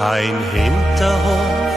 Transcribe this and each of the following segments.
Ein Hinterhof,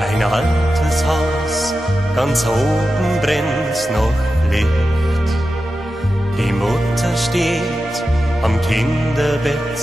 ein altes Haus, ganz oben brennt's noch Licht. Die Mutter steht am Kinderbett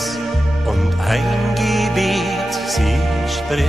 und ein Gebet sie spricht.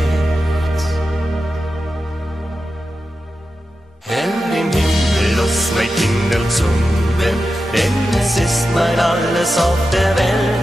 Hell im Himmel, lass mein Kinder zungen, denn es ist mein alles auf der Welt.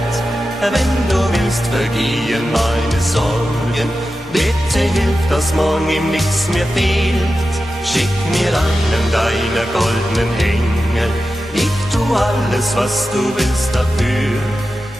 Wenn du willst vergehen meine Sorgen, bitte hilf, dass morgen ihm nichts mehr fehlt. Schick mir einen deiner goldenen Engel, ich tu alles, was du willst dafür.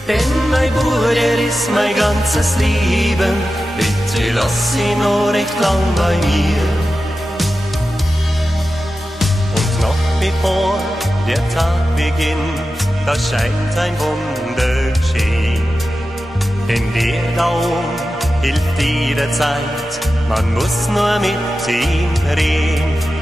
Denn mein Bruder ist mein ganzes Leben, bitte lass ihn nur recht lang bei mir. Und noch bevor der Tag beginnt, da scheint ein Wunder geschehen. Denn der Daum hilft jederzeit, man muss nur mit ihm reden.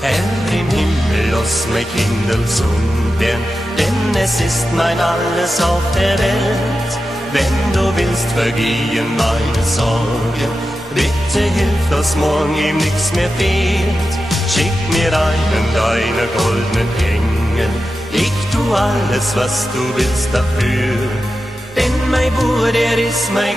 Herr im Himmel, lass mein Kinder zundern, denn es ist mein alles auf der Welt. Wenn du willst vergehen meine Sorgen, bitte hilf, dass morgen ihm nichts mehr fehlt. Schick mir einen deiner goldenen Engel, ich tu alles, was du willst dafür. Denn mein Bruder ist mein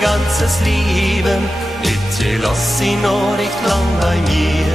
ganzes Leben, bitte lass ihn noch recht lang bei mir.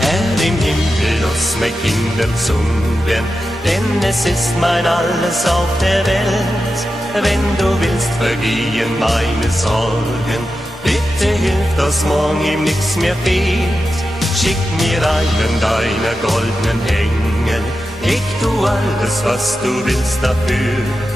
Herr im Himmel, lass mein Kinder zungen, denn es ist mein alles auf der Welt. Wenn du willst vergehen meine Sorgen, bitte hilf, dass morgen ihm nichts mehr fehlt. Schick mir einen deiner goldenen Engel, ich tu alles, was du willst dafür.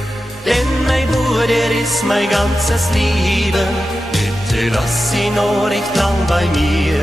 Denn mein Bruder ist mein ganzes Leben, bitte lass ihn nur recht lang bei mir.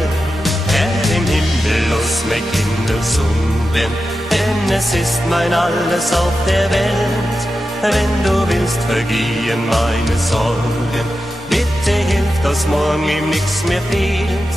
Herr im Himmel, lass mein Kinder summen, denn es ist mein alles auf der Welt. Wenn du willst vergehen meine Sorgen, bitte hilf, dass morgen ihm nichts mehr fehlt.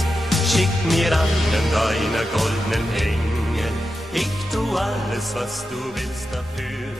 Schick mir einen deiner goldenen Engel, ich tu alles, was du willst dafür.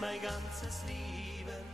Mijn ganzes leven.